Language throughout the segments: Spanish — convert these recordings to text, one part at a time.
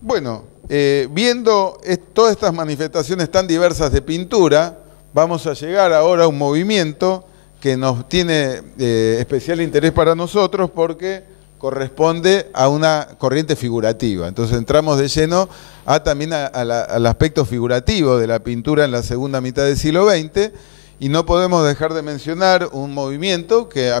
Bueno, eh, viendo todas estas manifestaciones tan diversas de pintura, vamos a llegar ahora a un movimiento que nos tiene eh, especial interés para nosotros porque corresponde a una corriente figurativa. Entonces entramos de lleno a, también al aspecto figurativo de la pintura en la segunda mitad del siglo XX y no podemos dejar de mencionar un movimiento que a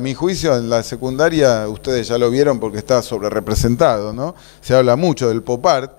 mi juicio en la secundaria ustedes ya lo vieron porque está sobre representado, ¿no? Se habla mucho del pop art.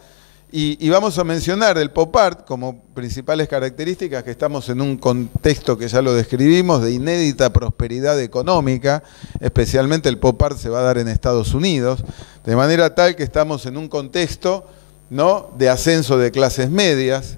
Y, vamos a mencionar el pop art como principales características que estamos en un contexto que ya lo describimos de inédita prosperidad económica, especialmente el pop art se va a dar en Estados Unidos, de manera tal que estamos en un contexto ¿no? de ascenso de clases medias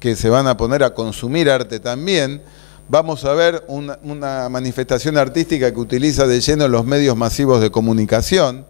que se van a poner a consumir arte también vamos a ver una, manifestación artística que utiliza de lleno los medios masivos de comunicación.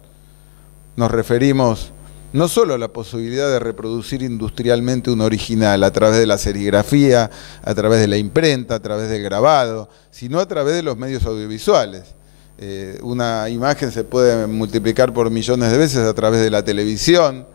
Nos referimos no solo a la posibilidad de reproducir industrialmente un original a través de la serigrafía, a través de la imprenta, a través del grabado, sino a través de los medios audiovisuales. Eh, una imagen se puede multiplicar por millones de veces a través de la televisión,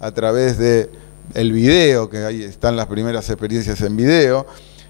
a través del el video, que ahí están las primeras experiencias en video,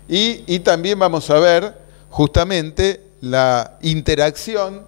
y, también vamos a ver justamente la interacción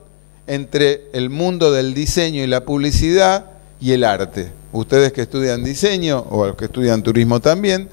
entre el mundo del diseño y la publicidad y el arte. Ustedes que estudian diseño o los que estudian turismo también,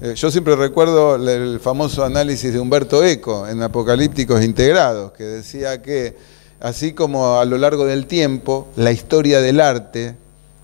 eh, yo siempre recuerdo el famoso análisis de Humberto Eco en Apocalípticos Integrados, que decía que así como a lo largo del tiempo la historia del arte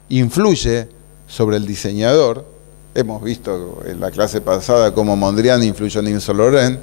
influye sobre el diseñador, hemos visto en la clase pasada cómo Mondrian influyó en Yves.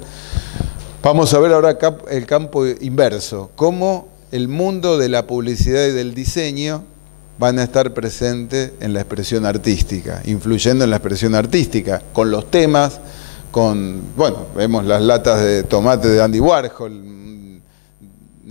Vamos a ver ahora el campo inverso, cómo el mundo de la publicidad y del diseño van a estar presentes en la expresión artística, influyendo en la expresión artística, con los temas, con, bueno, vemos las latas de tomate de Andy Warhol,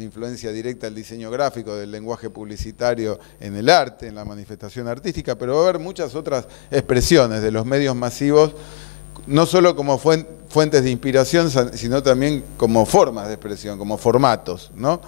influencia directa del diseño gráfico, del lenguaje publicitario en el arte, en la manifestación artística, pero va a haber muchas otras expresiones de los medios masivos, no solo como fuentes de inspiración, sino también como formas de expresión, como formatos, ¿no?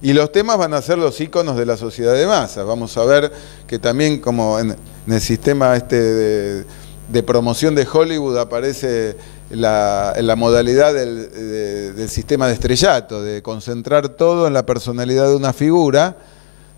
Y los temas van a ser los iconos de la sociedad de masas. Vamos a ver que también como en, el sistema este de promoción de Hollywood aparece la, la modalidad del, sistema de estrellato, de concentrar todo en la personalidad de una figura,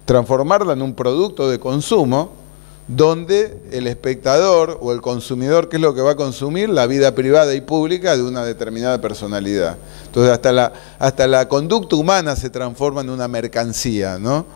transformarla en un producto de consumo, donde el espectador o el consumidor, ¿qué es lo que va a consumir? La vida privada y pública de una determinada personalidad. Entonces hasta la, hasta la conducta humana se transforma en una mercancía, ¿no?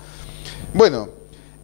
Bueno,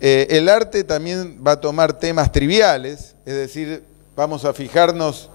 eh, el arte también va a tomar temas triviales, es decir, vamos a fijarnos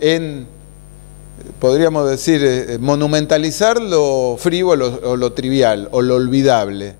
en podríamos decir, eh, eh, monumentalizar lo frívolo o lo trivial o lo olvidable.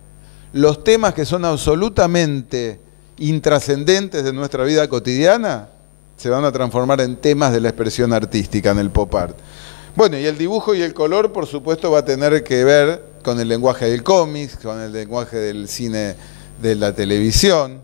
Los temas que son absolutamente intrascendentes de nuestra vida cotidiana se van a transformar en temas de la expresión artística en el pop art. Bueno, y el dibujo y el color, por supuesto, va a tener que ver con el lenguaje del cómic, con el lenguaje del cine, de la televisión.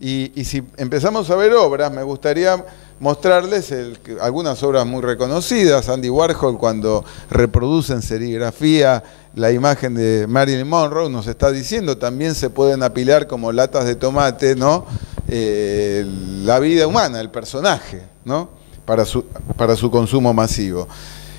Y, y si empezamos a ver obras, me gustaría mostrarles algunas obras muy reconocidas. Andy Warhol cuando reproduce en serigrafía la imagen de Marilyn Monroe nos está diciendo también se pueden apilar como latas de tomate, ¿no? Eh, la vida humana, el personaje, ¿no? Para su, para su consumo masivo.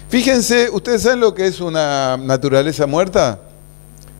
Fíjense, ¿ustedes saben lo que es una naturaleza muerta?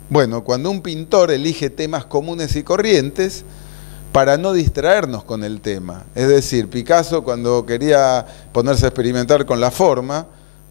Bueno, cuando un pintor elige temas comunes y corrientes, para no distraernos con el tema. Es decir, Picasso cuando quería ponerse a experimentar con la forma,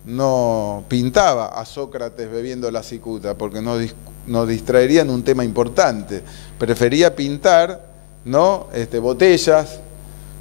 no pintaba a Sócrates bebiendo la cicuta, porque nos, distraería en un tema importante. Prefería pintar ¿no? este, botellas,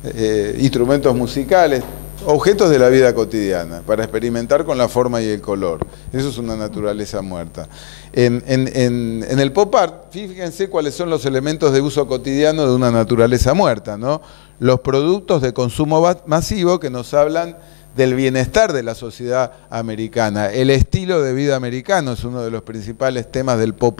eh, instrumentos musicales, objetos de la vida cotidiana, para experimentar con la forma y el color. Eso es una naturaleza muerta. En, el pop art, fíjense cuáles son los elementos de uso cotidiano de una naturaleza muerta, ¿no? Los productos de consumo masivo que nos hablan del bienestar de la sociedad americana. El estilo de vida americano es uno de los principales temas del pop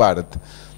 art,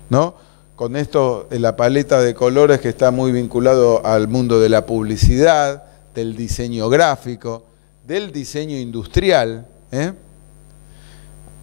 ¿no? Con esto, la paleta de colores que está muy vinculado al mundo de la publicidad, del diseño gráfico, del diseño industrial. ¿eh?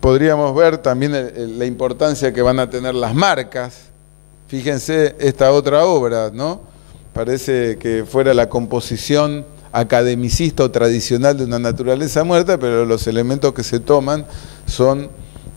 Podríamos ver también la importancia que van a tener las marcas. Fíjense esta otra obra, ¿no? parece que fuera la composición academicista o tradicional de una naturaleza muerta, pero los elementos que se toman son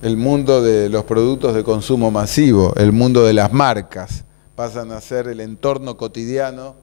el mundo de los productos de consumo masivo, el mundo de las marcas, pasan a ser el entorno cotidiano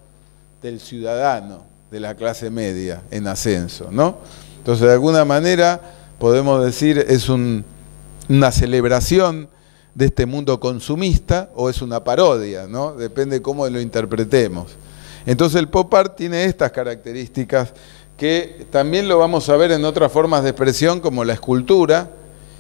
del ciudadano, de la clase media en ascenso, ¿no? Entonces, de alguna manera, podemos decir, es una celebración de este mundo consumista o es una parodia, ¿no? Depende cómo lo interpretemos. Entonces el pop art tiene estas características que también lo vamos a ver en otras formas de expresión como la escultura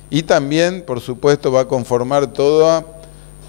y también, por supuesto, va a conformar todo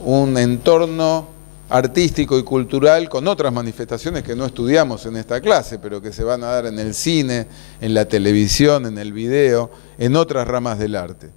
un entorno artístico y cultural con otras manifestaciones que no estudiamos en esta clase, pero que se van a dar en el cine, en la televisión, en el video, en otras ramas del arte.